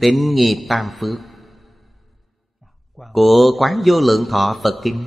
Tịnh nghiệp tam phước. Của Quán Vô Lượng Thọ Phật Kinh.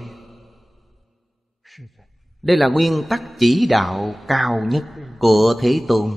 Đây là nguyên tắc chỉ đạo cao nhất của Thế Tôn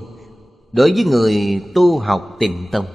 Đối với người tu học tịnh tông.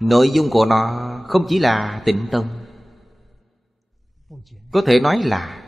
Nội dung của nó không chỉ là tịnh tông. Có thể nói là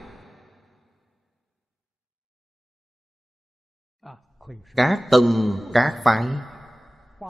Các tầng các phái,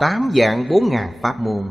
Tám dạng bốn ngàn pháp môn,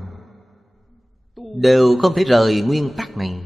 Đều không thể rời nguyên tắc này.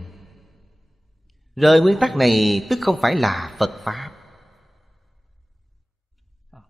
Rời nguyên tắc này tức không phải là Phật Pháp.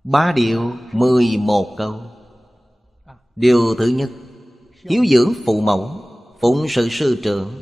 Ba điều, mười một câu. Điều thứ nhất, Hiếu dưỡng phụ mẫu, Phụng sự sư trưởng,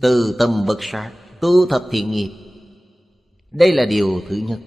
Từ tâm bất sát, Tu thập thiện nghiệp. Đây là điều thứ nhất.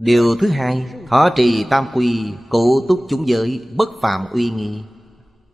Điều thứ hai, Thọ trì tam quy, Cụ túc chúng giới, Bất phạm uy nghi.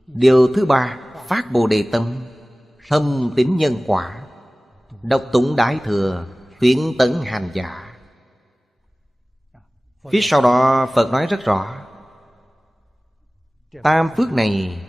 Điều thứ ba, Phát bồ đề tâm, Thâm tính nhân quả, Độc tụng đại thừa, Tuyển tấn hành giả. Phía sau đó, Phật nói rất rõ, Tam phước này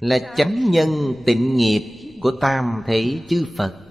Là chánh nhân tịnh nghiệp Của tam thể chư Phật.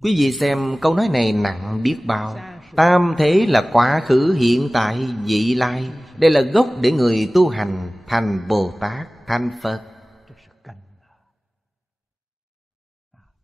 Quý vị xem câu nói này nặng biết bao. Tam thế là quá khứ hiện tại vị lai. Đây là gốc để người tu hành Thành Bồ Tát, thành Phật.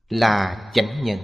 Là chánh nhân.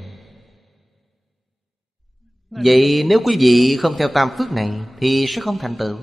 Vậy nếu quý vị không theo tam phước này Thì sẽ không thành tựu.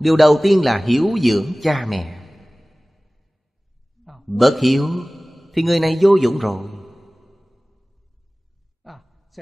Điều đầu tiên là hiếu dưỡng cha mẹ. Bất hiếu Thì người này vô dụng rồi.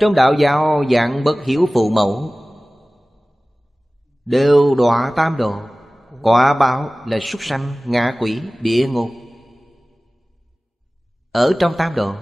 Trong đạo giáo dạng bất hiểu phụ mẫu Đều đọa tam đồ Quả báo là súc sanh, ngạ quỷ, địa ngục. Ở trong tam đồ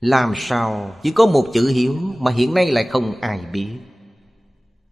làm sao chỉ có một chữ hiếu Mà hiện nay lại không ai biết?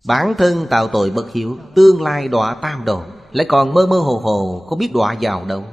Bản thân tạo tội bất hiếu Tương lai đọa tam đồ Lại còn mơ mơ hồ hồ Không biết đọa vào đâu.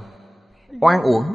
Oan uổng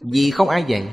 Vì không ai dạy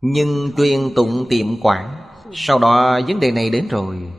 Nhưng truyền tụng tiệm quản. Sau đó vấn đề này đến rồi.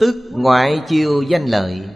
Tức ngoại chiêu danh lợi,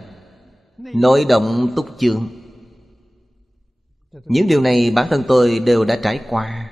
Nội động túc chương. Những điều này bản thân tôi đều đã trải qua.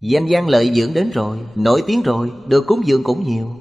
Danh gian lợi dưỡng đến rồi, Nổi tiếng rồi, Được cúng dường cũng nhiều.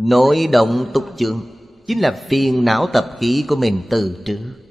Nội động túc chương Chính là phiền não tập khí của mình từ trước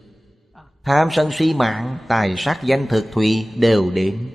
Tham sân si mạng, Tài sắc danh thực thùy đều đến.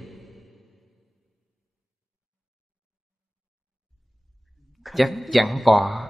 Chắc chẳng có.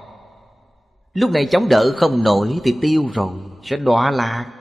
Lúc này chống đỡ không nổi Thì tiêu rồi, Sẽ đọa lạc.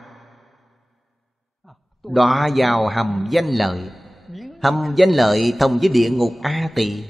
Đọa vào hầm danh lợi. Hầm danh lợi thông với địa ngục A tỳ.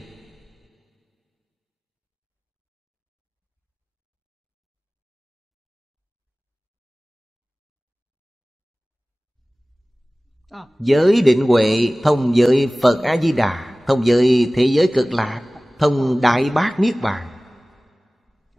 Giới định huệ thông với Phật A-di-đà Thông với thế giới cực lạc Thông Đại Bác Niết Bàn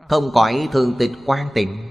Thông cõi thường tịch quan tịnh.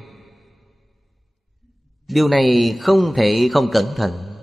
Điều này không thể không cẩn thận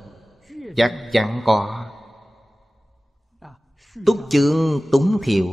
Chắc chắn có. Túc chương túng thiểu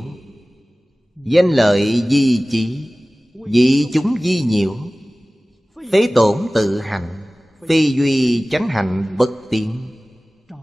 Danh lợi di chỉ Dị chúng di nhiễu. Phế tổn tự hành Phi duy chánh hạnh bất tiến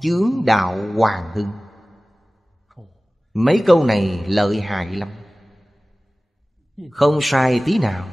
Chướng đạo hoàng hưng. Mấy câu này lợi hại lắm. Không sai tí nào.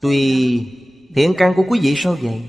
Tuy thiện căn của quý vị sao vậy?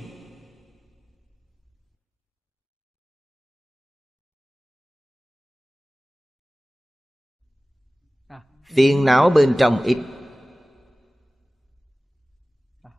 Phiền não bên trong ít.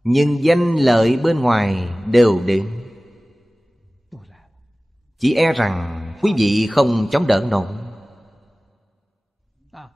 Nhưng danh lợi bên ngoài đều đến. Chỉ e rằng quý vị không chống đỡ nổi.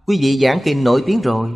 Quý vị giảng kinh nổi tiếng rồi.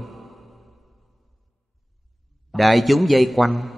Đại chúng dây quanh,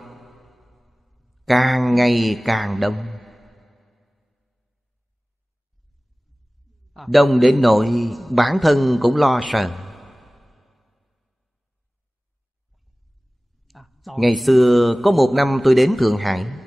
Càng ngày càng đông. Đông đến nội bản thân cũng lo sợ. Ngày xưa có một năm tôi đến Thượng Hải.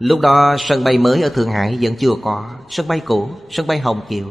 Lúc đó sân bay mới ở Thượng Hải vẫn chưa có. Sân bay cũ, sân bay Hồng Kiều.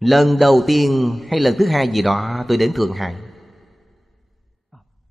Lần đầu tiên hay lần thứ hai gì đó tôi đến Thượng Hải.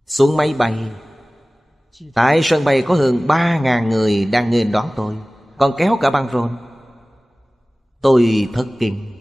Xuống máy bay. Tại sân bay có hơn 3.000 người đang nghênh đón tôi Còn kéo cả băng rôn. Tôi thất kinh.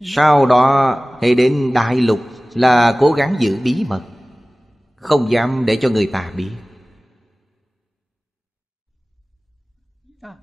Sau đó hãy đến Đại Lục Là cố gắng giữ bí mật Không dám để cho người ta biết.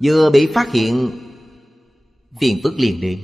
Vừa bị phát hiện, Phiền phức liền đến.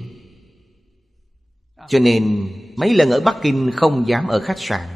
Cho nên, mấy lần ở Bắc Kinh không dám ở khách sạn.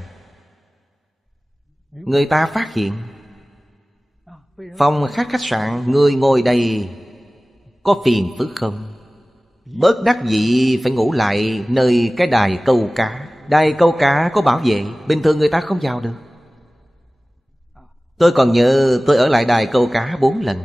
Người ta phát hiện, Phòng khách khách sạn Người ngồi đây Có phiền phức không? Bớt đắc dị phải ngủ lại Nơi cái đài câu cá. Đài câu cá có bảo vệ, Bình thường người ta không vào được. Tôi còn nhớ tôi ở lại đài câu cá bốn lần.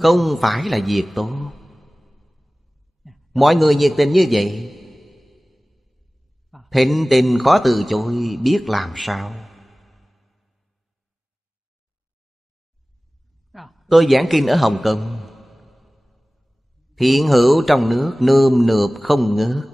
Không phải là việc tốt. Mọi người nhiệt tình như vậy, Thịnh tình khó từ chối, biết làm sao? Tôi giảng kinh ở Hồng Kông. Thiện hữu trong nước nơm nượp không ngớt.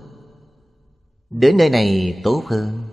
Đến nơi này tốt hơn.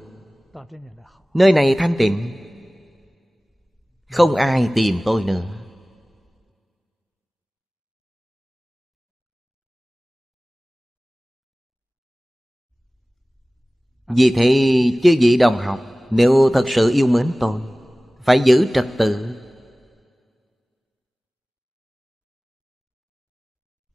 Nơi này thanh tịnh. Không ai tìm tôi nữa. Vì thế chư vị đồng học, Nếu thật sự yêu mến tôi, Phải giữ trật tự.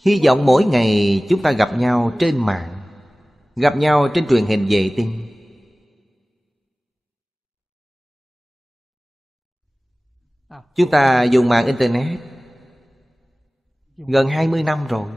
Hy vọng mỗi ngày chúng ta gặp nhau trên mạng, Gặp nhau trên truyền hình vệ tinh. Chúng ta dùng mạng Internet. Gần 20 năm rồi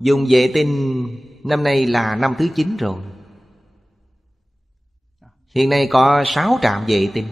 Dùng vệ tinh, năm nay là năm thứ 9 rồi. Hiện nay có 6 trạm vệ tinh.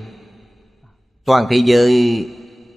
Toàn thế giới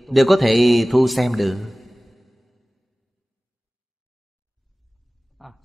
đều có thể thu xem được.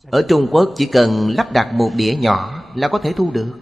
Ở Trung Quốc chỉ cần lắp đặt một đĩa nhỏ là có thể thu được.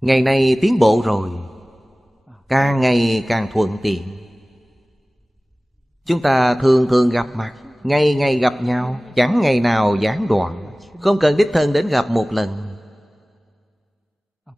Ngày nay tiến bộ rồi. Càng ngày càng thuận tiện. Chúng ta thường thường gặp mặt, Ngày ngày gặp nhau, Chẳng ngày nào gián đoạn, Không cần đích thân đến gặp một lần.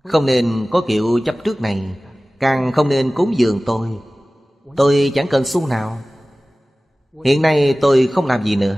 Không nên có kiểu chấp trước này, Càng không nên cúng dường tôi. Tôi chẳng cần xu nào. Hiện nay tôi không làm gì nữa.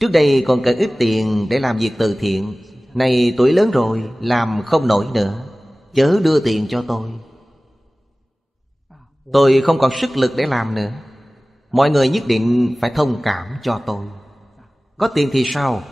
Trước đây còn cần ít tiền để làm việc từ thiện Này tuổi lớn rồi, Làm không nổi nữa, Chớ đưa tiền cho tôi. Tôi không còn sức lực để làm nữa. Mọi người nhất định phải thông cảm cho tôi. Có tiền thì sao?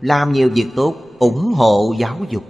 Làm nhiều việc tốt, ủng hộ giáo dục.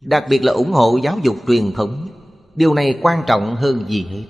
Đặc biệt là ủng hộ giáo dục truyền thống, Điều này quan trọng hơn gì hết.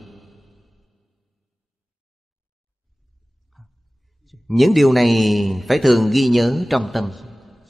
Những điều này phải thường ghi nhớ trong tâm.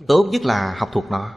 Tốt nhất là học thuộc nó.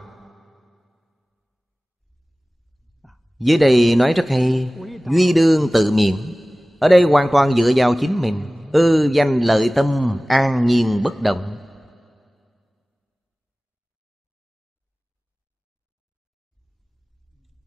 Dưới đây nói rất hay, Duy đương tự miệng. Ở đây hoàn toàn dựa vào chính mình, Ư danh lợi tâm, an nhiên bất động.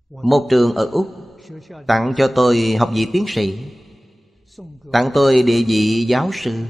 Một trường ở Úc, Tặng cho tôi học vị tiến sĩ, Tặng tôi địa vị giáo sư.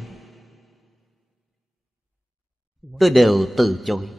Tôi đều từ chối.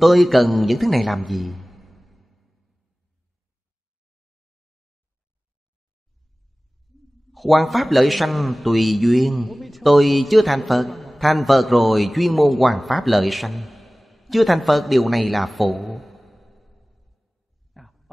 Tôi cần những thứ này làm gì? Hoàng Pháp lợi sanh tùy duyên. Tôi chưa thành Phật Thành Phật rồi chuyên môn Hoàng Pháp lợi sanh. Chưa thành Phật, điều này là phụ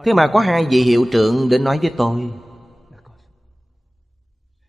Thế mà có hai vị hiệu trưởng đến nói với tôi.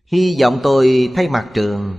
Hy vọng tôi thay mặt trường.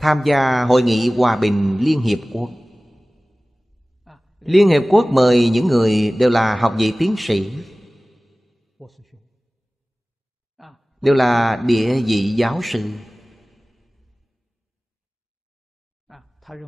Tham gia Hội nghị Hòa bình Liên Hiệp Quốc. Liên Hiệp Quốc mời những người đều là học vị tiến sĩ. Đều là địa vị giáo sư.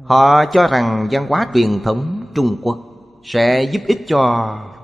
Họ cho rằng văn hóa truyền thống Trung Quốc Sẽ giúp ích cho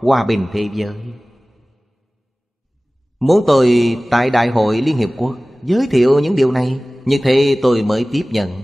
hòa bình thế giới. Muốn tôi tại Đại hội Liên Hiệp Quốc Giới thiệu những điều này, Như thế tôi mới tiếp nhận.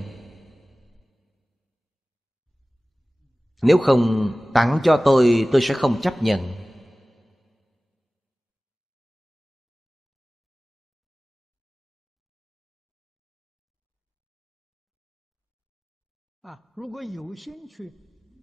Nếu không, tặng cho tôi Tôi sẽ không chấp nhận.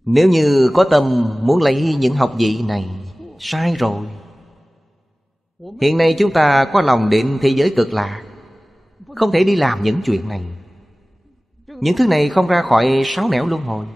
Nếu như có tâm muốn lấy những học vị này, Sai rồi. Hiện nay chúng ta có lòng đến thế giới cực lạc Không thể đi làm những chuyện này. Những thứ này không ra khỏi sáu nẻo luân hồi.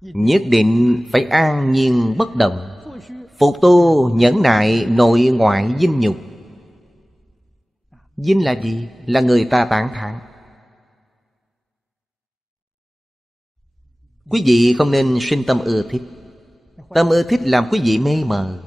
Nhất định phải an nhiên bất động, Phục tu nhẫn nại nội ngoại dinh nhục. Dinh là gì? Là người ta tán thán. Quý vị không nên sinh tâm ưa thích. Tâm ưa thích làm quý vị mê mờ.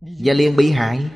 Và liền bị hại.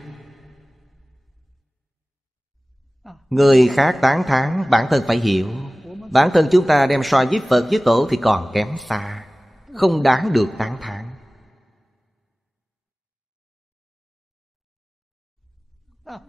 Người khác tán thán, bản thân phải hiểu. Bản thân chúng ta đem so với Phật với Tổ thì còn kém xa. Không đáng được tán thán.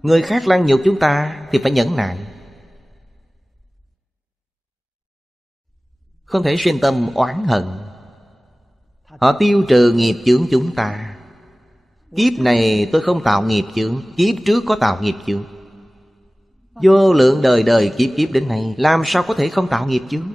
Người khác lăng nhục chúng ta thì phải nhẫn nại. Không thể sinh tâm oán hận. Họ tiêu trừ nghiệp chướng chúng ta. Kiếp này tôi không tạo nghiệp chướng Kiếp trước có tạo nghiệp chướng. Vô lượng đời đời kiếp kiếp đến nay Làm sao có thể không tạo nghiệp chướng?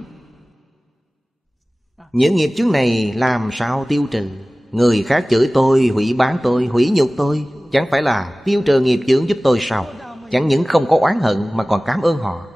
Những nghiệp chướng này làm sao tiêu trừ? Người khác chửi tôi, hủy bán tôi, hủy nhục tôi Chẳng phải là tiêu trừ nghiệp chướng giúp tôi sao? Chẳng những không có oán hận mà còn cảm ơn họ.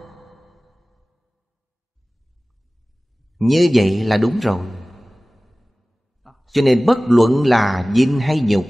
Như vậy là đúng rồi. Cho nên bất luận là dinh hay nhục,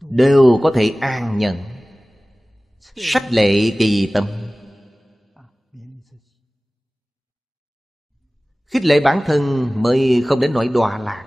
Đều có thể an nhận. Sách lệ kỳ tâm. Khích lệ bản thân mới không đến nỗi đọa lạc.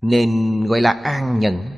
Nên gọi là an nhận.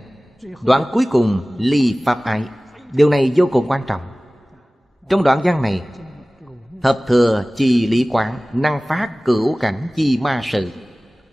Đoạn cuối cùng, ly pháp ái. Điều này vô cùng quan trọng. Trong đoạn văn này, Thập thừa chi lý quán Năng phát cửu cảnh chi ma sự,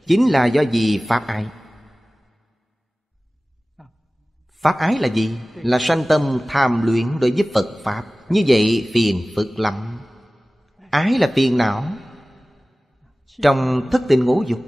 Chính là do gì Pháp ái. Pháp ái là gì? Là sanh tâm tham luyện đối với Phật Pháp. Như vậy, phiền phức lắm. Ái là phiền não. Trong thất tình ngũ dục,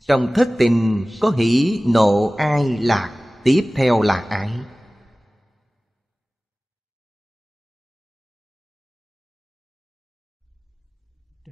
Trong thất tình có hỷ nộ ai lạc, Tiếp theo là ái.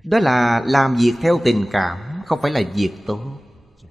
Đó là làm việc theo tình cảm, Không phải là việc tốt.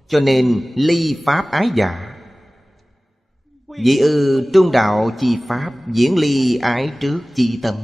Cho nên ly pháp ái dạ. giả dị ư trung đạo chi pháp Diễn ly ái trước chi tâm.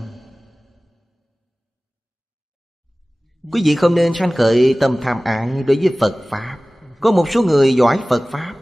Quý vị không nên sanh khởi tâm tham ái đối với Phật Pháp. Có một số người giỏi Phật Pháp.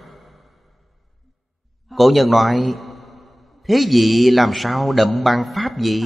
Cổ nhân nói, Thế vị làm sao đậm bằng Pháp vị?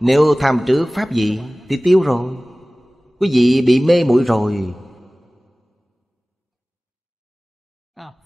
Nếu tham trước Pháp vị Thì tiêu rồi. Quý vị bị mê muội rồi.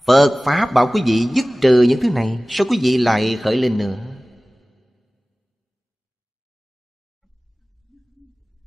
Phật Pháp bảo quý vị dứt trừ những thứ này, Sao quý vị lại khởi lên nữa?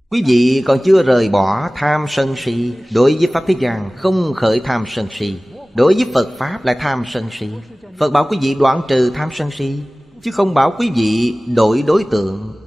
Quý vị còn chưa rời bỏ tham sân si, Đối với Pháp thế gian không khởi tham sân si. Đối với Phật Pháp lại tham sân si. Phật bảo quý vị đoạn trừ tham sân si, Chứ không bảo quý vị đổi đối tượng.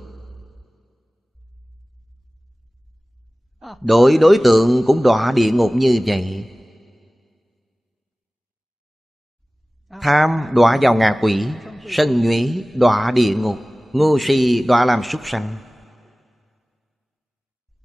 Đổi đối tượng cũng đọa địa ngục như vậy. Tham đọa vào ngạ quỷ, Sân nhuế đọa địa ngục, Ngu si đọa làm súc sanh.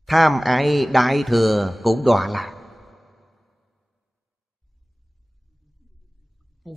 Tham ái đại thừa cũng đọa lạc.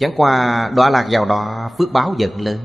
Chẳng qua đọa lạc vào đó, phước báo giận lớn.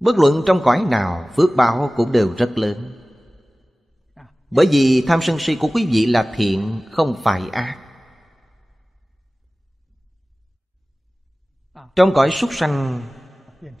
Bất luận trong cõi nào, phước báo cũng đều rất lớn. Bởi vì tham sân si của quý vị là thiện không phải ác. Trong cõi súc sanh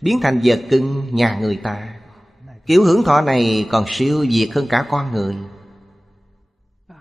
Biến thành vật cưng nhà người ta Kiểu hưởng thọ này còn siêu việt hơn cả con người.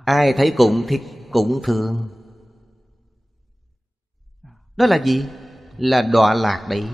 Ai thấy cũng thích cũng thương. Đó là gì? Là đọa lạc đấy.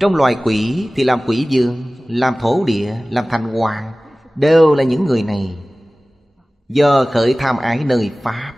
Trong loài quỷ thì làm quỷ dương Làm thổ địa, làm thành hoàng. Đều là những người này. Do khởi tham ái nơi Pháp.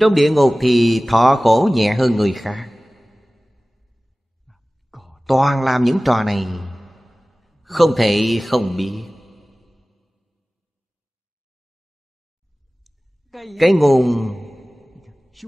Trong địa ngục thì thọ khổ nhẹ hơn người khác. Toàn làm những trò này, Không thể không biết. Cái nguồn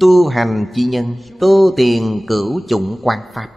Tu hành chi nhân, Tu tiền cửu chủng quan pháp.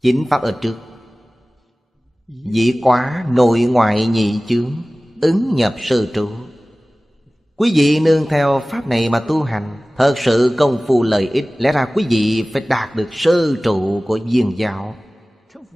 Chính pháp ở trước. Dĩ quá nội ngoại nhị chướng, Ứng nhập sơ trụ. Quý vị nương theo pháp này mà tu hành, Thật sự công phu lợi ích, Lẽ ra quý vị phải đạt được sơ trụ của viên giáo.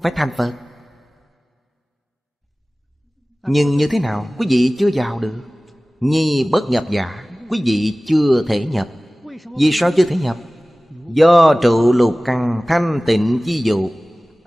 Phải thành Phật. Nhưng như thế nào, quý vị chưa vào được? Nhi bất nhập giả, Quý vị chưa thể nhập. Vì sao chưa thể nhập? Do trụ lục căn thanh tịnh chi dụ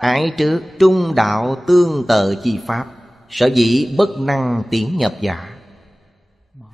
Ái trước trung đạo tương tự chi pháp, Sở dĩ bất năng tiến nhập giả.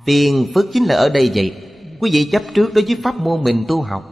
Phiền phức chính là ở đây vậy. Quý vị chấp trước đối với pháp môn mình tu học.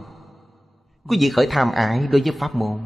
Quý vị khởi tham ái đối với pháp môn.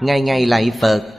Ngày ngày lạy Phật.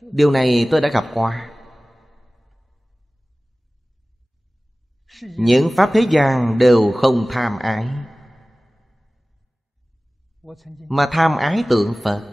Điều này tôi đã gặp qua. Những pháp thế gian đều không tham ái. Mà tham ái tượng Phật.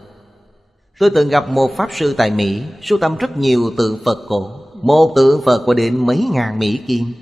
Tôi từng gặp một Pháp sư tại Mỹ, Sưu tâm rất nhiều tượng Phật cổ, Một tượng Phật có đến mấy ngàn Mỹ Kim.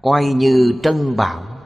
Quay như trân bảo.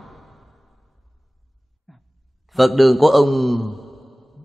Phật đường của ông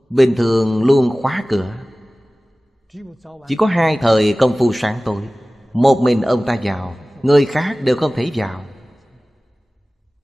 Bình thường luôn khóa cửa. Chỉ có hai thời công phu sáng tối. Một mình ông ta vào, Người khác đều không thể vào.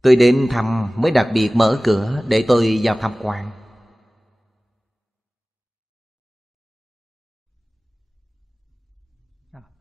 Tôi đến thăm, mới đặc biệt mở cửa Để tôi vào tham quan.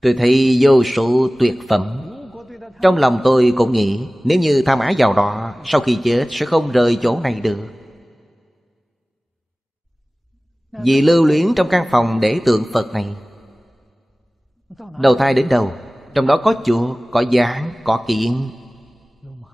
Tôi thấy vô số tuyệt phẩm. Trong lòng tôi cũng nghĩ, Nếu như tham ái vào đó, Sau khi chết sẽ không rời chỗ này được. Vì lưu luyến trong căn phòng để tượng Phật này. Đầu thai đến đầu Trong đó có chuột, có gián, có kiện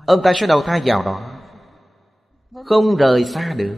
Ông ta sẽ đầu thai vào đó Không rời xa được.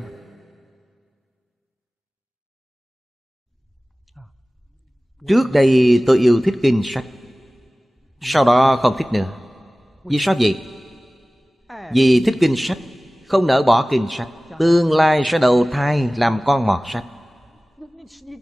Trước đây tôi yêu thích kinh sách Sau đó không thích nữa. Vì sao vậy? Vì thích kinh sách Không nỡ bỏ kinh sách Tương lai sẽ đầu thai làm con mọt sách.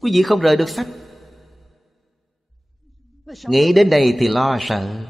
Quý vị không rời được sách. Nghĩ đến đây thì lo sợ.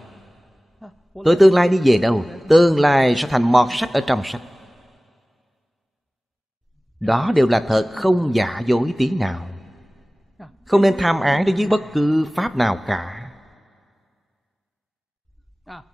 Tôi tương lai đi về đâu, Tương lai sẽ thành mọt sách ở trong sách. Đó đều là thật, không giả dối tí nào. Không nên tham ái đối với bất cứ pháp nào cả.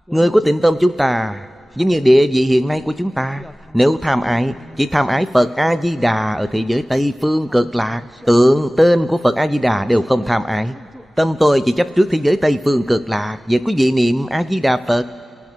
Người của tịnh tâm chúng ta Giống như địa vị hiện nay của chúng ta. Nếu tham ái Chỉ tham ái Phật A-di-đà Ở thế giới Tây Phương cực lạc. Tượng tên của Phật A-di-đà đều không tham ái. Tâm tôi chỉ chấp trước thế giới Tây Phương cực lạc. Vậy quý vị niệm A-di-đà Phật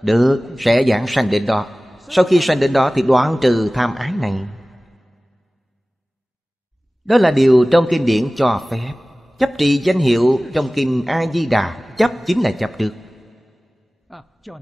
Được, sẽ giảng sanh đến đó. Sau khi sanh đến đó thì đoạn trừ tham ái này. Đó là điều trong kinh điển cho phép. Chấp trì danh hiệu trong kinh A-di-đà Chấp chính là chấp trước.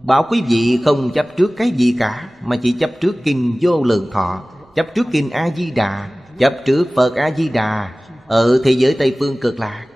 Bảo quý vị không chấp trước cái gì cả, Mà chỉ chấp trước kinh vô lượng thọ, Chấp trước kinh A-di-đà Chấp trước Phật A-di-đà Ở thế giới Tây Phương cực lạc.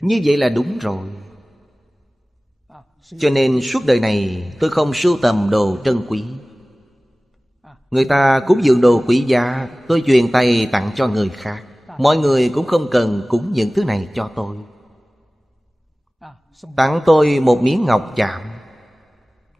Như vậy là đúng rồi. Cho nên suốt đời này tôi không sưu tầm đồ trân quý. Người ta cúng dường đồ quý giá, Tôi truyền tay tặng cho người khác. Mọi người cũng không cần cúng những thứ này cho tôi. Tặng tôi một miếng ngọc chạm.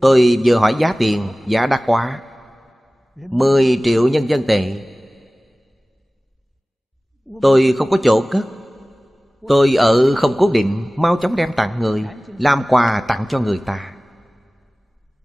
Tôi vừa hỏi giá tiền, Giá đắt quá 10 triệu nhân dân tệ. Tôi không có chỗ cất. Tôi ở không cố định, Mau chóng đem tặng người, Làm quà tặng cho người ta.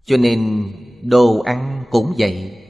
Cho nên, đồ ăn cũng vậy.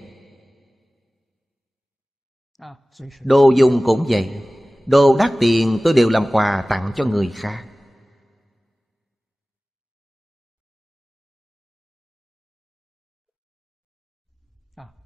Đồ dùng cũng vậy. Đồ đắt tiền tôi đều làm quà tặng cho người khác.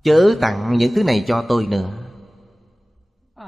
Chớ tặng những thứ này cho tôi nữa.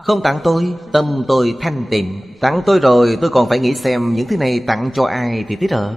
Không tặng tôi, Tâm tôi thanh tịnh. Tặng tôi rồi, tôi còn phải nghĩ xem Những thứ này tặng cho ai thì thích hợp.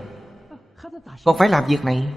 Còn phải làm việc này.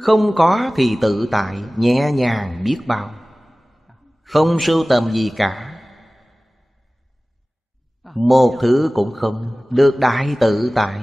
Không có thì tự tại, Nhẹ nhàng biết bao. Không sưu tầm gì cả. Một thứ cũng không Được đại tự tại.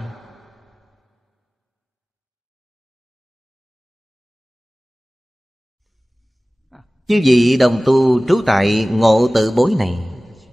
Chư vị đồng tu trú tại ngộ tự bối này,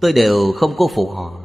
Tôi đều không cô phụ họ.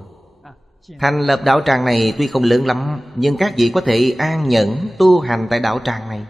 Thành lập đạo tràng này tuy không lớn lắm, Nhưng các vị có thể an nhẫn tu hành tại đạo tràng này.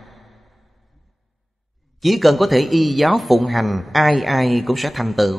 Chỉ cần có thể y giáo phụng hành, Ai ai cũng sẽ thành tựu.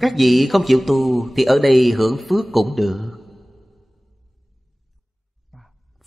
Các vị không chịu tu Thì ở đây hưởng phước cũng được.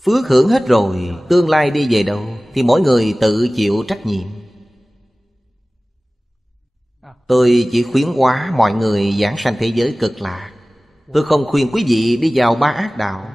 Phước hưởng hết rồi, Tương lai đi về đâu Thì mỗi người tự chịu trách nhiệm. Tôi chỉ khuyến quá mọi người giảng sanh thế giới cực lạc. Tôi không khuyên quý vị đi vào ba ác đạo.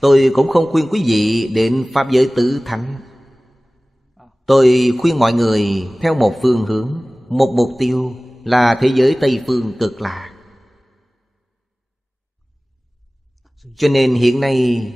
Tôi cũng không khuyên quý vị đến Pháp giới tử thánh. Tôi khuyên mọi người theo một phương hướng, Một mục tiêu là thế giới Tây Phương cực lạc. Cho nên hiện nay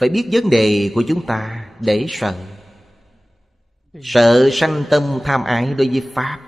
phải biết vấn đề của chúng ta để sợ. Sợ sanh tâm tham ái đối với Pháp.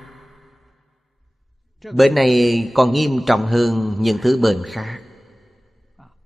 Bệnh này còn nghiêm trọng hơn những thứ bệnh khác.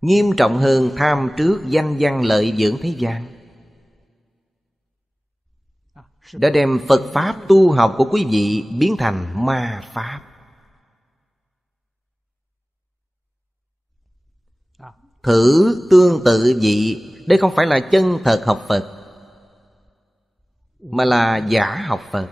Nghiêm trọng hơn tham trước danh văn lợi dưỡng thế gian. Đã đem Phật Pháp tu học của quý vị biến thành ma Pháp. Thử tương tự vị. Đây không phải là chân thật học Phật, Mà là giả học Phật.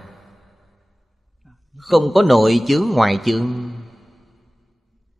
Không có nội chướng ngoại chướng.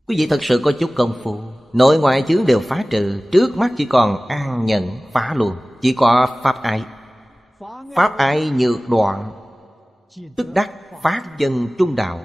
Quý vị thật sự có chút công phu. Nội ngoại chướng đều phá trừ. Trước mắt chỉ còn an nhận phá luôn. Chỉ có pháp ai Pháp ai nhược đoạn. Tức đắc phát chân trung đạo,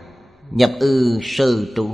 Nhập ư sơ trụ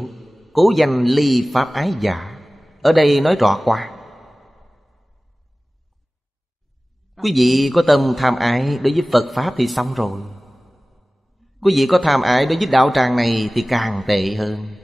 Cố danh ly pháp ái giả ở đây nói rõ qua. Quý vị có tâm tham ái đối với Phật Pháp thì xong rồi. Quý vị có tham ái đối với đạo tràng này thì càng tệ hơn.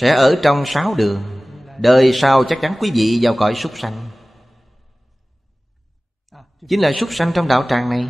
Sẽ ở trong sáu đường. Đời sau chắc chắn quý vị vào cõi súc sanh. Chính là súc sanh trong đạo tràng này.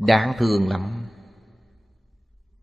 Đáng thương lắm.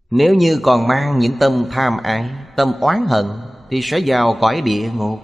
Nếu như còn mang những tâm tham ái, Tâm oán hận, Thì sẽ vào cõi địa ngục.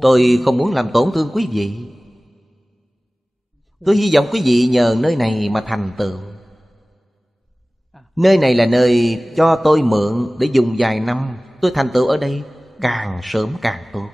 Tôi không muốn làm tổn thương quý vị. Tôi hy vọng quý vị nhờ nơi này mà thành tựu. Nơi này là nơi cho tôi mượn để dùng vài năm. Tôi thành tựu ở đây càng sớm càng tốt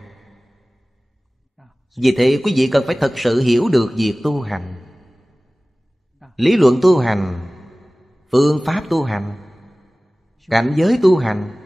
vì thế quý vị cần phải thật sự hiểu được việc tu hành. Lý luận tu hành, Phương pháp tu hành, Cảnh giới tu hành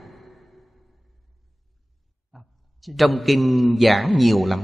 Trong kinh giảng nhiều lắm.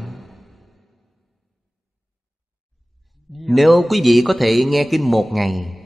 Nếu quý vị có thể nghe kinh một ngày,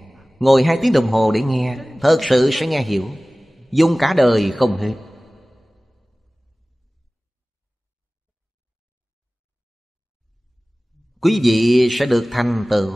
Ngồi hai tiếng đồng hồ để nghe, Thật sự sẽ nghe hiểu. Dùng cả đời không hết. Quý vị sẽ được thành tựu.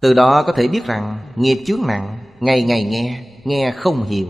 Từ đó có thể biết rằng nghiệp chướng nặng ngày ngày nghe nghe không hiểu.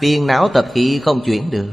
Phiền não tập khí không chuyển được.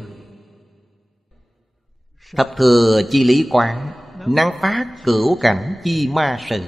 Thập thừa chi lý quán, năng phát cửu cảnh chi ma sự.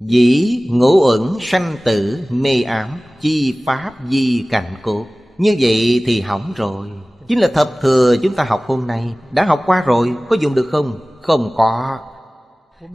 Dĩ ngũ ẩn sanh tử mê ám, chi pháp di cảnh cốt như vậy thì hỏng rồi. Chính là thập thừa chúng ta học hôm nay. Đã học qua rồi, có dùng được không? Không có.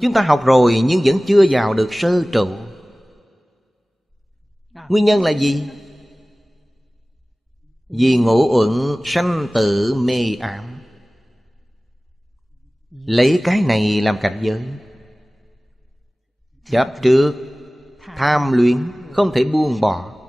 Chúng ta học rồi nhưng vẫn chưa vào được sơ trụ. Nguyên nhân là gì? Vì ngũ uẩn sanh tự mê ảm Lấy cái này làm cảnh giới. Chấp trước Tham luyện Không thể buông bỏ.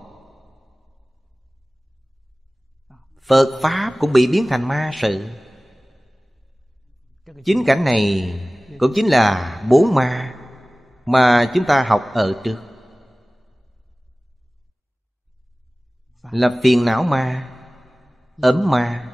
Phật Pháp cũng bị biến thành ma sự. Chính cảnh này cũng chính là bốn ma Mà chúng ta học ở trước. Là phiền não ma, Ấm ma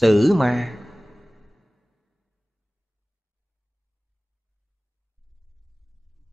Tử ma.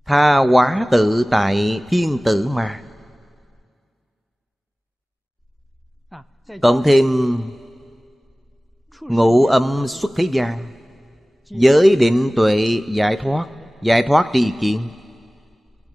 Tha quá tự tại thiên tử ma. Cộng thêm Ngụ âm xuất thế gian, Giới định tuệ giải thoát Giải thoát tri kiến.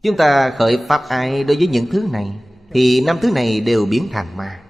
Chúng ta khởi pháp ai đối với những thứ này Thì năm thứ này đều biến thành ma.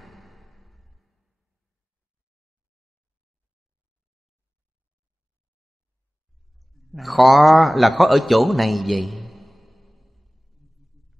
Khó là khó ở chỗ này vậy.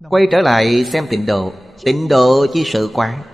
Quay trở lại xem tịnh độ. Tịnh độ chi sự quán.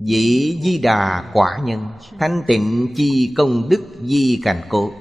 Dĩ di đà quả nhân Thanh tịnh chi công đức di cành cốt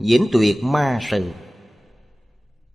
Diễn tuyệt ma sự.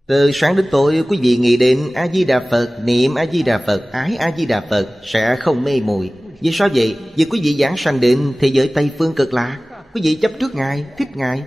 Từ sáng đến tối quý vị nghĩ đến A-di-đà Phật Niệm A-di-đà Phật Ái A-di-đà Phật Sẽ không mê muội. Vì sao vậy? Vì quý vị giảng sanh đến thế giới Tây Phương cực lạc. Quý vị chấp trước Ngài, thích Ngài.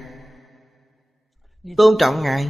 Tôn trọng Ngài.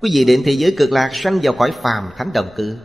Quý vị đến thế giới cực lạc sanh vào cõi phàm thánh đồng cư.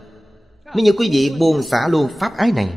Nếu như quý vị buông xả luôn pháp ái này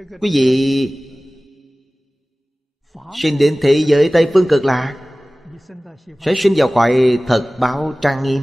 Quý vị Sinh đến thế giới Tây Phương cực lạc, Sẽ sinh vào cõi thật báo trang nghiêm.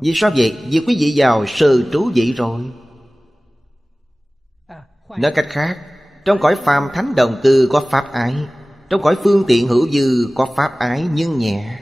Vì sao vậy? Vì quý vị vào sự trú vị rồi. Nói cách khác, Trong cõi phàm thánh đồng cư có pháp ái, Trong cõi phương tiện hữu dư có pháp ái nhưng nhẹ.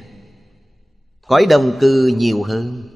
Cõi đồng cư nhiều hơn,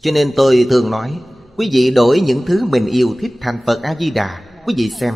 Cho nên tôi thường nói Quý vị đổi những thứ mình yêu thích thành Phật A-di-đà. Quý vị xem,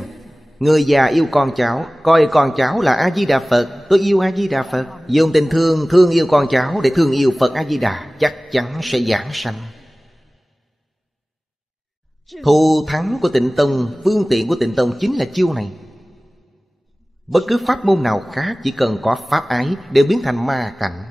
Người già yêu con cháu, Coi con cháu là A-di-đà Phật, Tôi yêu A-di-đà Phật. Dùng tình thương thương yêu con cháu Để thương yêu Phật A-di-đà, Chắc chắn sẽ giảng sanh. Thù thắng của tịnh tông, Phương tiện của tịnh tông chính là chiêu này. Bất cứ pháp môn nào khác Chỉ cần có pháp ái Đều biến thành ma cảnh.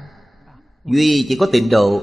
Duy chỉ có tịnh độ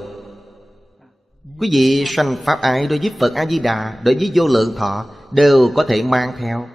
Quý vị sanh pháp ái đối với Phật A-di-đà, Đối với vô lượng thọ, Đều có thể mang theo.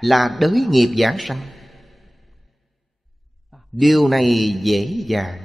Là đới nghiệp giảng sanh. Điều này dễ dàng.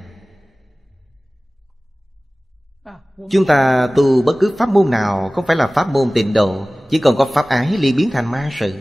Chúng ta tu bất cứ pháp môn nào, Không phải là pháp môn tịnh độ, Chỉ cần có pháp ái ly biến thành ma sự.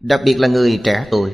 Đặc biệt là người trẻ tuổi.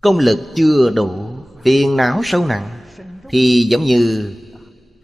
Công lực chưa đủ. Phiền não sâu nặng, Thì giống như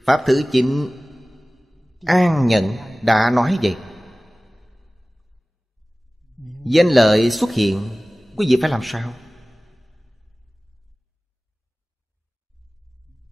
Pháp thứ chín An nhận đã nói vậy. Danh lợi xuất hiện, Quý vị phải làm sao?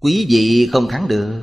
Quý vị không thắng được.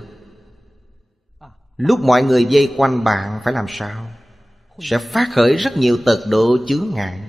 Lúc mọi người vây quanh bạn phải làm sao? Sẽ phát khởi rất nhiều tật độ chướng ngại.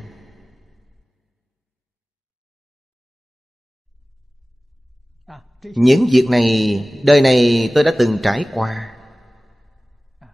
Những việc này, Đời này tôi đã từng trải qua.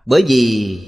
Bởi vì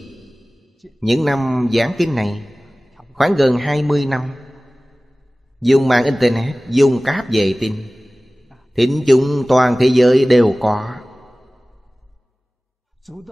Những năm giảng kinh này, Khoảng gần 20 năm, Dùng mạng Internet, Dùng cáp về tin thỉnh chúng toàn thế giới đều có.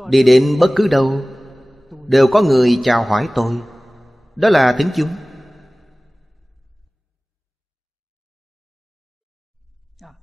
Đi đến bất cứ đâu, Đều có người chào hỏi tôi. Đó là thính chúng.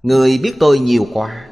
Người biết tôi nhiều quá.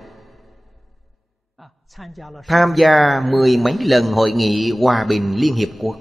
Tham gia mười mấy lần hội nghị Hòa bình Liên Hiệp Quốc.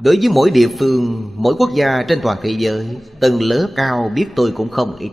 Đối với mỗi địa phương, mỗi quốc gia trên toàn thế giới Tầng lớp cao biết tôi cũng không ít.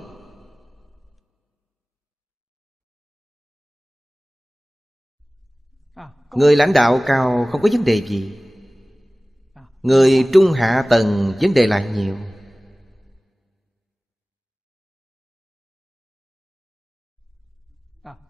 Người lãnh đạo cao không có vấn đề gì. Người trung hạ tầng vấn đề lại nhiều.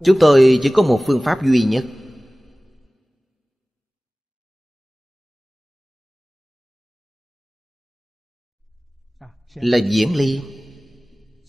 Chúng tôi chỉ có một phương pháp duy nhất. Là diễn ly.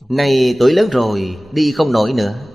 Này tuổi lớn rồi, Đi không nổi nữa.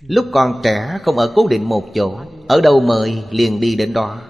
Lúc còn trẻ, không ở cố định một chỗ, Ở đâu mời liền đi đến đó.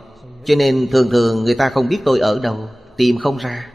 Cho nên thường thường người ta không biết tôi ở đâu, Tìm không ra.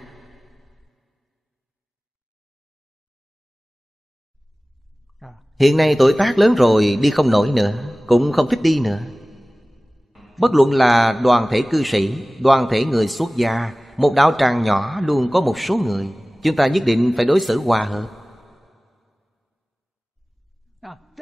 Hiện nay tuổi tác lớn rồi, đi không nổi nữa, Cũng không thích đi nữa. Bất luận là đoàn thể cư sĩ, Đoàn thể người xuất gia, Một đạo tràng nhỏ luôn có một số người, Chúng ta nhất định phải đối xử hòa hợp.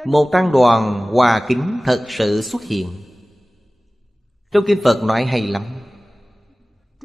Một tăng đoàn hòa kính thật sự xuất hiện. Trong Kinh Phật nói hay lắm,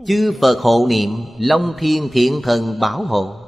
Chư Phật hộ niệm, Long thiên thiện thần bảo hộ.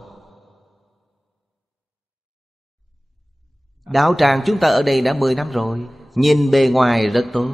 Đạo tràng chúng ta ở đây đã 10 năm rồi, Nhìn bề ngoài rất tốt.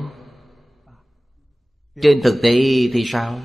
Trên thực tế thì sao?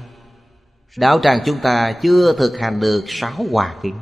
Đạo tràng chúng ta chưa thực hành được sáu hòa kính.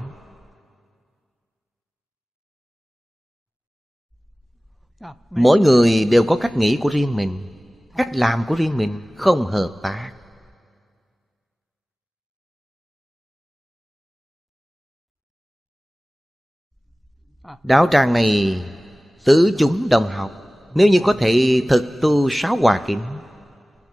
Mỗi người đều có cách nghĩ của riêng mình, Cách làm của riêng mình không hợp tác. Đạo tràng này tứ chúng đồng học, Nếu như có thể thực tu sáu hòa kính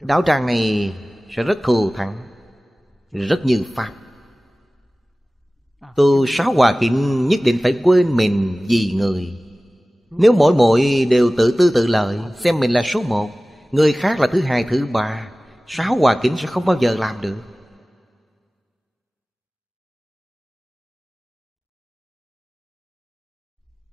Đạo tràng này sẽ rất thù thắng, Rất như Pháp. Tu sáu hòa kính nhất định phải quên mình vì người. Nếu mỗi mỗi đều tự tư tự lợi, Xem mình là số một, Người khác là thứ hai, thứ ba, Sáu hòa kính sẽ không bao giờ làm được.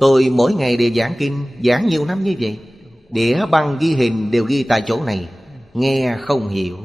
Tôi mỗi ngày đều giảng kinh, Giảng nhiều năm như vậy. Đĩa băng ghi hình đều ghi tại chỗ này. Nghe không hiểu.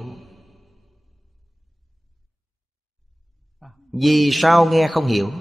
Vì sao nghe không hiểu?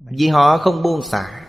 Vì họ không buông xả.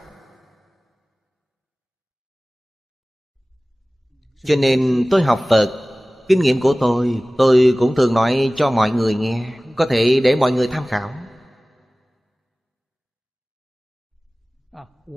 Cho nên tôi học Phật. Kinh nghiệm của tôi Tôi cũng thường nói cho mọi người nghe. Có thể để mọi người tham khảo.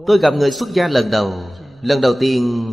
Tôi gặp người xuất gia lần đầu. Lần đầu tiên,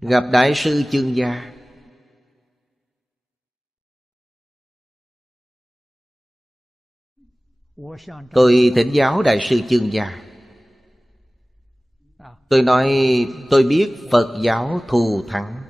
Gặp Đại sư Chương Gia. Tôi thỉnh giáo Đại sư Chương Gia. Tôi nói, tôi biết Phật giáo thù thắng.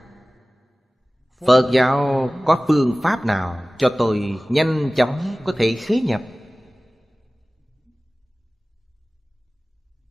Phật giáo có phương pháp nào cho tôi nhanh chóng có thể khế nhập.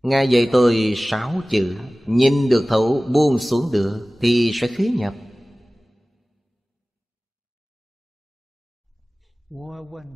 Ngài dạy tôi sáu chữ, Nhìn được thấu buông xuống được Thì sẽ khế nhập.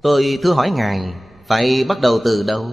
Tôi thưa hỏi Ngài, Phải bắt đầu từ đâu?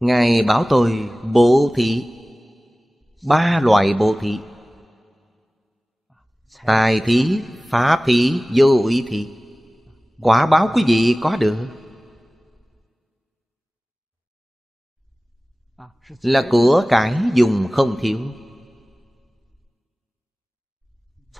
Ngài bảo tôi bộ thị Ba loại bộ thị Tài thí, pháp thí, vô ý thí. Quả báo quý vị có được. Là của cải dùng không thiếu.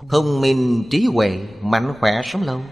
Thông minh, trí huệ, mạnh khỏe sống lâu.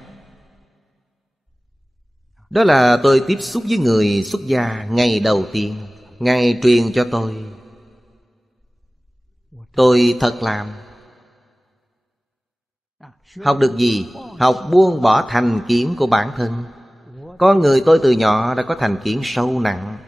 Đó là tôi tiếp xúc với người xuất gia ngày đầu tiên Ngài truyền cho tôi. Tôi thật làm. Học được gì? Học buông bỏ thành kiến của bản thân. Có người tôi từ nhỏ đã có thành kiến sâu nặng.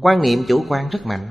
Quan niệm chủ quan rất mạnh.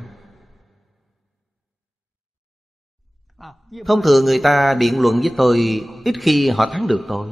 Thông thường người ta biện luận với tôi, Ít khi họ thắng được tôi.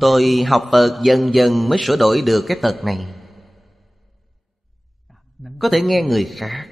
Tôi học Phật dần dần mới sửa đổi được cái tật này. Có thể nghe người khác.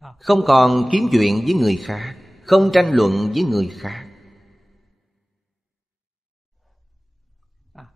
Không còn kiếm chuyện với người khác Không tranh luận với người khác.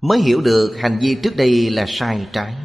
Mới hiểu được hành vi trước đây là sai trái.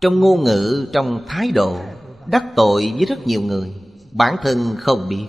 Trong ngôn ngữ, trong thái độ Đắc tội với rất nhiều người Bản thân không biết.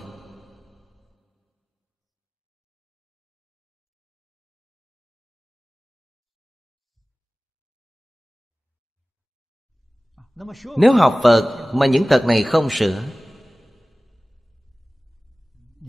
Nếu học Phật mà những tật này không sửa,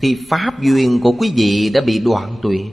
Thì pháp duyên của quý vị đã bị đoạn tuyệt.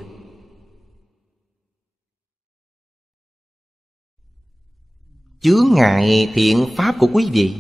Chướng ngại thiện pháp của quý vị.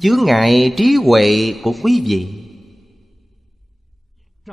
Chướng ngại trí huệ của quý vị.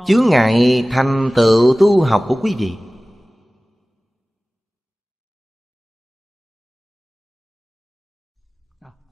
Chướng ngại thành tựu tu học của quý vị.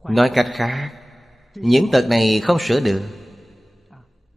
Nói cách khác Những tật này không sửa được.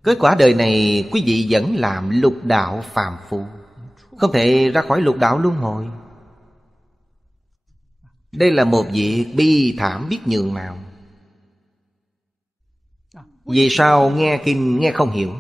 Kết quả đời này quý vị vẫn làm lục đạo phàm phu. Không thể ra khỏi lục đạo luân hồi. Đây là một việc bi thảm biết nhường nào. Vì sao nghe kinh nghe không hiểu?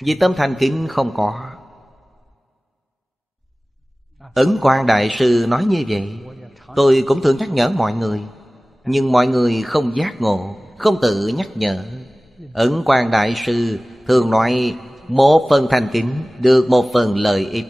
Vì tâm thành kính không có. Ấn quan đại sư nói như vậy Tôi cũng thường nhắc nhở mọi người nhưng mọi người không giác ngộ, Không tự nhắc nhở. Ấn quan đại sư thường nói, Một phần thành kính được một phần lợi ích,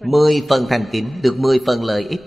Mười phần thành kính được mười phần lợi ích.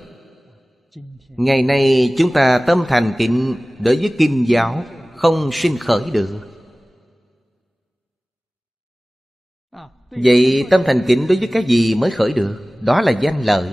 Ngày nay chúng ta tâm thành kính Đối với kinh giáo Không sinh khởi được. Vậy tâm thành kính đối với cái gì mới khởi được? Đó là danh lợi.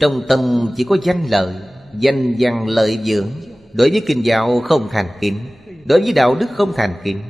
Trong tâm chỉ có danh lợi. Danh văn lợi dưỡng, Đối với kinh giáo không thành kính, Đối với đạo đức không thành kính,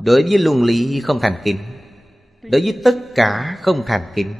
Đối với luân lý không thành kính, Đối với tất cả không thành kính.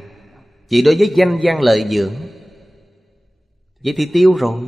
Chỉ đối với danh văn lợi dưỡng, Vậy thì tiêu rồi.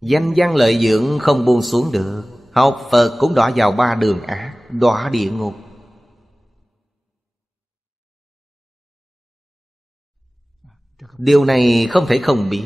Danh văn lợi dưỡng không buông xuống được, Học Phật cũng đọa vào ba đường ác, Đọa địa ngục. Điều này không thể không biết.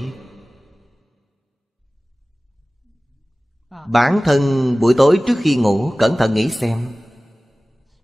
Bản thân buổi tối trước khi ngủ, Cẩn thận nghĩ xem,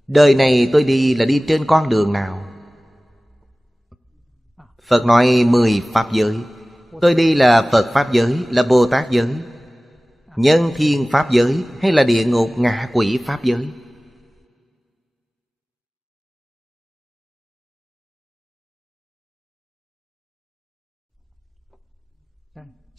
Đời này tôi đi là đi trên con đường nào? Phật nói mười Pháp giới. Tôi đi là Phật Pháp giới, Là Bồ Tát giới, Nhân thiên Pháp giới, Hay là địa ngục, ngạ quỷ Pháp giới?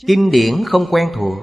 Kinh điển không quen thuộc.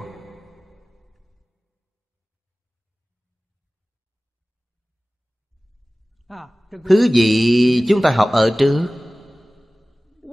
Thứ gì chúng ta học ở trước?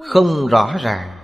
Không rõ ràng.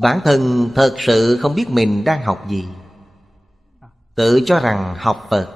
Bản thân thật sự không biết mình đang học gì. Tự cho rằng học Phật.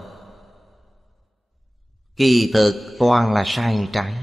Kỳ thực toàn là sai trái.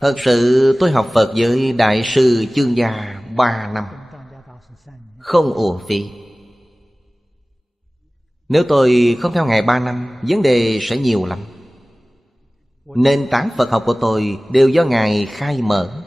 Thật sự tôi học Phật với Đại sư Chương Gia ba năm. Không uổng phí. Nếu tôi không theo Ngài ba năm, Vấn đề sẽ nhiều lắm. Nền tảng Phật học của tôi Đều do Ngài khai mở.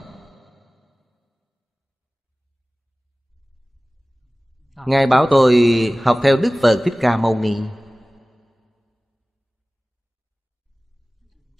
Ngài bảo tôi học theo Đức Phật Thích Ca Mâu Ni.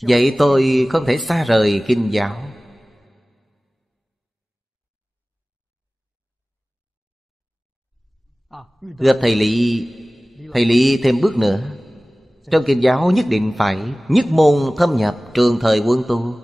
Vậy tôi không thể xa rời kinh giáo. Gặp thầy Lý Thầy Lý thêm bước nữa. Trong kinh giáo nhất định phải Nhất môn thâm nhập trường thời quân tu.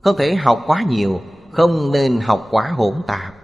Không thể học quá nhiều, Không nên học quá hỗn tạp.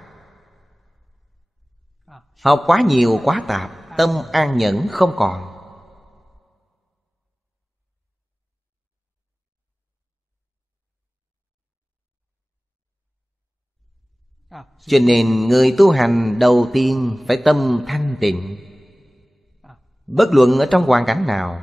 Học quá nhiều quá tạp, Tâm an nhẫn không còn. Cho nên người tu hành đầu tiên phải tâm thanh tịnh. Bất luận ở trong hoàn cảnh nào,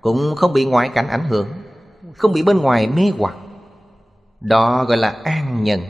Cũng không bị ngoại cảnh ảnh hưởng, Không bị bên ngoài mê hoặc. Đó gọi là an nhận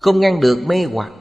Không ngăn được mê hoặc.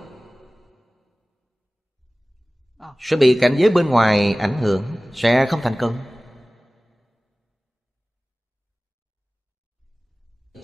Sẽ bị cảnh giới bên ngoài ảnh hưởng, Sẽ không thành công.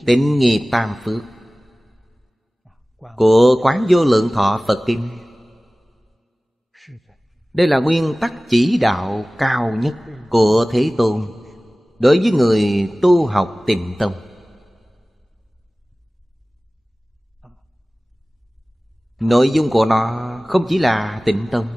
Tịnh nghi tam phước. Của Quán Vô Lượng Thọ Phật Kinh. Đây là nguyên tắc chỉ đạo cao nhất của Thế Tôn Đối với người tu học tịnh tông. Nội dung của nó không chỉ là tịnh tông.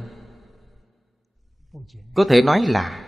Có thể nói là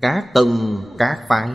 Các tầng, các phái.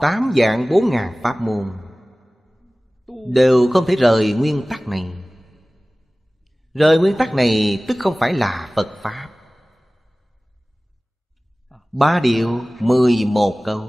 Tám dạng bốn ngàn pháp môn. Đều không thể rời nguyên tắc này. Rời nguyên tắc này tức không phải là Phật Pháp. Ba điều mười một câu.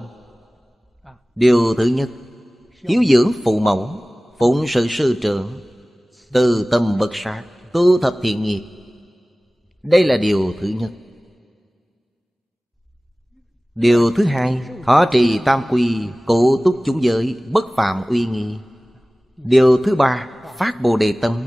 Điều thứ nhất Hiếu dưỡng phụ mẫu Phụng sự sư trưởng Từ tâm bất sát Tu thập thiện nghiệp. Đây là điều thứ nhất. Điều thứ hai, Thọ trì tam quy, Cụ túc chúng giới, Bất phạm uy nghi. Điều thứ ba, Phát bồ đề tâm,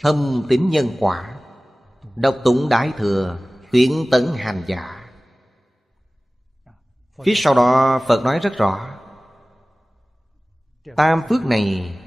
Thâm tín nhân quả. Độc tụng đại thừa, Tuyển tấn hành giả. Phía sau đó, Phật nói rất rõ, Tam phước này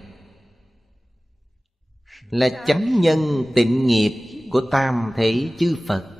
Là chánh nhân tịnh nghiệp Của tam thể chư Phật.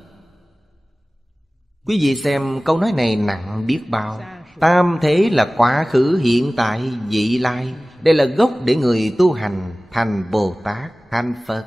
Quý vị xem câu nói này nặng biết bao. Tam thế là quá khứ hiện tại vị lai. Đây là gốc để người tu hành Thành Bồ Tát, thành Phật.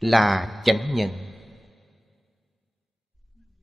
Là chánh nhân.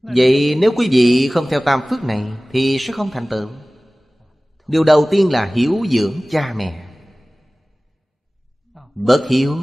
Vậy nếu quý vị không theo tam phước này Thì sẽ không thành tựu. Điều đầu tiên là hiếu dưỡng cha mẹ. Bất hiếu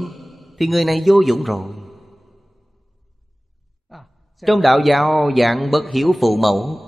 Thì người này vô dụng rồi. Trong đạo giáo dạng bất hiếu phụ mẫu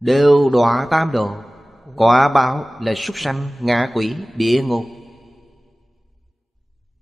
Đều đọa tam đồ. Quả báo là súc sanh, ngạ quỷ, địa ngục.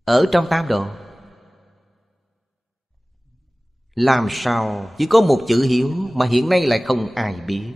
Ở trong tam đồ làm sao chỉ có một chữ hiếu Mà hiện nay lại không ai biết?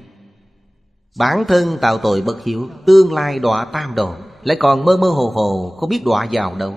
Bản thân tạo tội bất hiếu Tương lai đọa tam đồ Lại còn mơ mơ hồ hồ Không biết đọa vào đâu.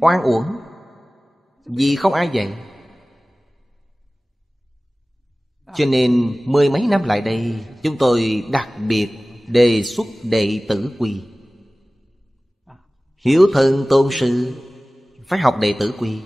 Oan uổng Vì không ai dạy cho nên mười mấy năm lại đây, Chúng tôi đặc biệt đề xuất đệ tử quy Hiếu thân tôn sư, Phải học đệ tử quy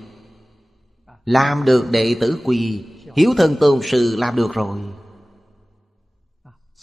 làm được đệ tử quy Hiếu thân tôn sư làm được rồi.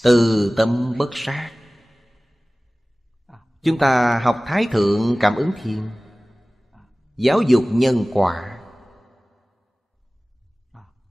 Từ tâm bất sát. Chúng ta học Thái Thượng Cảm ứng Thiên. Giáo dục nhân quả.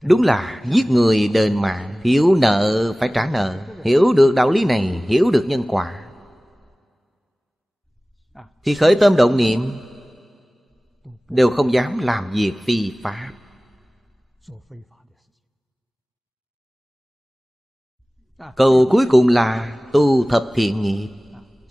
Đúng là giết người đền mạng, Hiểu nợ phải trả nợ. Hiểu được đạo lý này, Hiểu được nhân quả. Thì khởi tâm động niệm, Đều không dám làm việc phi pháp. Cầu cuối cùng là tu thập thiện nghiệp.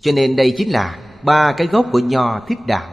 Cho nên đây chính là ba cái gốc của nho thiết đạo.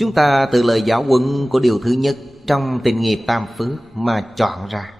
Chúng ta từ lời giáo huấn của điều thứ nhất Trong tình nghiệp tam phước mà chọn ra.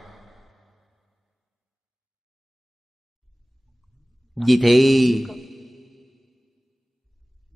Vì thế,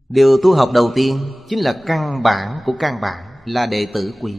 Điều tu học đầu tiên chính là căn bản của căn bản là đệ tử quy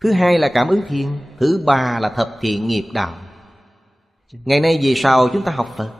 Thứ hai là cảm ứng thiên Thứ ba là thập thiện nghiệp đạo. Ngày nay vì sao chúng ta học Phật?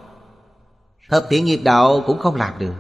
Thập thiện nghiệp đạo cũng không làm được.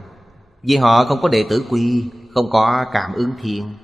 Vì họ không có đệ tử quy, Không có cảm ứng thiên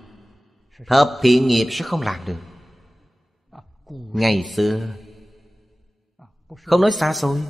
Thập thiện nghiệp sẽ không làm được. Ngày xưa, Không nói xa xôi,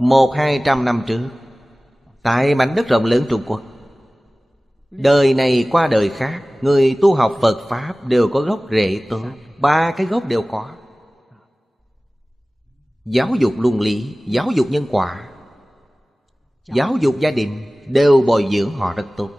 Một hai trăm năm trước, Tại mảnh đất rộng lớn Trung Quốc, Đời này qua đời khác, Người tu học Phật Pháp đều có gốc rễ tốt Ba cái gốc đều có. Giáo dục luân lý, Giáo dục nhân quả, Giáo dục gia đình Đều bồi dưỡng họ rất tốt.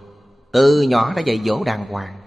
Từ nhỏ đã dạy dỗ đàng hoàng.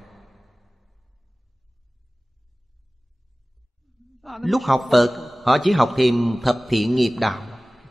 Lúc học Phật, Họ chỉ học thêm thập thiện nghiệp đạo,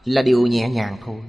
Là điều nhẹ nhàng thôi.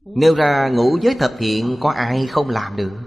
Nêu ra ngũ giới thập thiện, Có ai không làm được?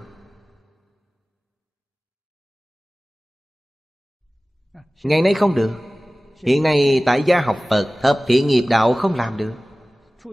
Ngày nay không được. Hiện nay tại gia học Phật, Thập thiện nghiệp đạo không làm được.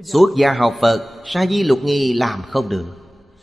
Suốt gia học Phật, Sa di lục nghi làm không được.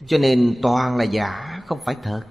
Cho nên toàn là giả, Không phải thật.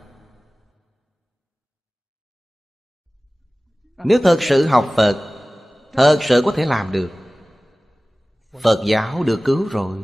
Nếu thật sự học Phật, Thật sự có thể làm được. Phật giáo được cứu rồi,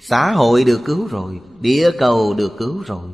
Xã hội được cứu rồi, Địa cầu được cứu rồi.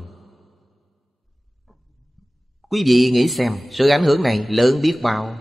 Quý vị nghĩ xem, Sự ảnh hưởng này lớn biết bao.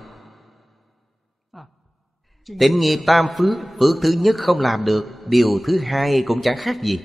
Tịnh nghiệp tam phước Phước thứ nhất không làm được, Điều thứ hai cũng chẳng khác gì.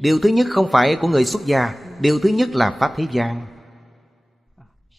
Điều thứ nhất không phải của người xuất gia, Điều thứ nhất là Pháp thế gian.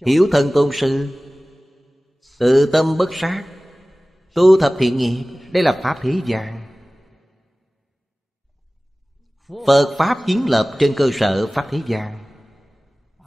Hiểu thần tôn sư Tự tâm bất sát, Tu thập thiện nghiệp, Đây là Pháp thế gian. Phật Pháp kiến lập trên cơ sở Pháp thế gian.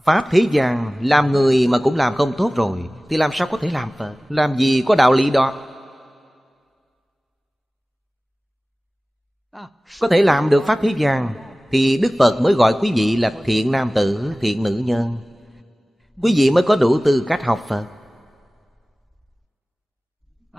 Pháp thế gian Làm người mà cũng làm không tốt rồi, Thì làm sao có thể làm Phật? Làm gì có đạo lý đó? Có thể làm được Pháp thế gian Thì Đức Phật mới gọi quý vị là thiện nam tử, thiện nữ nhân. Quý vị mới có đủ tư cách học Phật.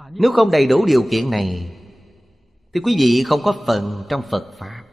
Nếu không đầy đủ điều kiện này Thì quý vị không có phần trong Phật Pháp.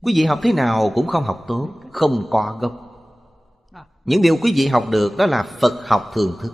Quý vị học thế nào cũng không học tốt Không có gốc. Những điều quý vị học được đó là Phật học thường thức.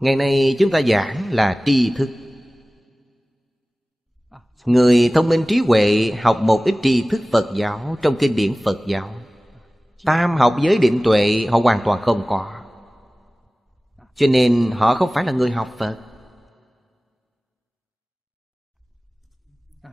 Ngày nay chúng ta giảng là tri thức. Người thông minh trí huệ học một ít tri thức Phật giáo trong kinh điển Phật giáo. Tam học giới định tuệ, họ hoàn toàn không có. Cho nên họ không phải là người học Phật.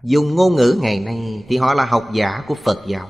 Dùng ngôn ngữ ngày nay thì họ là học giả của Phật giáo.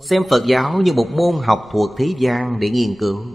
Xem Phật giáo như một môn học thuộc thế gian để nghiên cứu.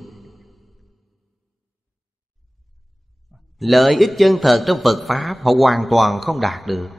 Lợi ích chân thật trong Phật Pháp, Họ hoàn toàn không đạt được.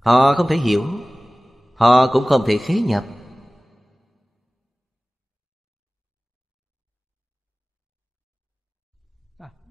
Họ không thể hiểu, Họ cũng không thể khế nhập.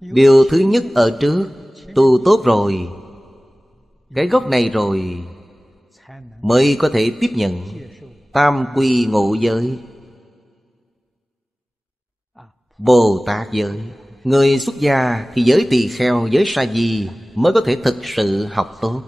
Điều thứ nhất ở trước, Tu tốt rồi. Cái gốc này rồi Mới có thể tiếp nhận Tam quy ngộ giới. Bồ Tát giới. Người xuất gia thì giới tỳ kheo, giới sa di Mới có thể thực sự học tốt.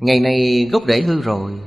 Ngày nay gốc rễ hư rồi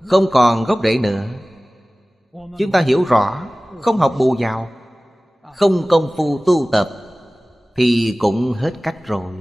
Không còn gốc rễ nữa. Chúng ta hiểu rõ Không học bù vào Không công phu tu tập Thì cũng hết cách rồi.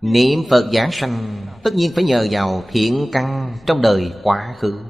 Niệm Phật giảng sanh, Tất nhiên phải nhờ vào thiện căn Trong đời quá khứ.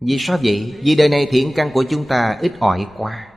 Vì sao vậy? Vì đời này thiện căn của chúng ta ít ỏi quá.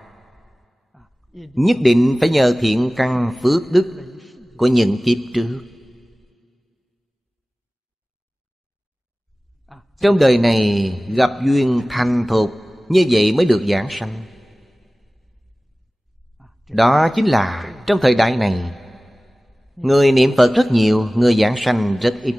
Nhất định phải nhờ thiện căn phước đức Của những kiếp trước. Trong đời này gặp duyên thành thục, Như vậy mới được giảng sanh. Đó chính là trong thời đại này, Người niệm Phật rất nhiều, Người giảng sanh rất ít.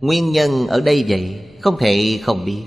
Nguyên nhân ở đây vậy Không thể không biết.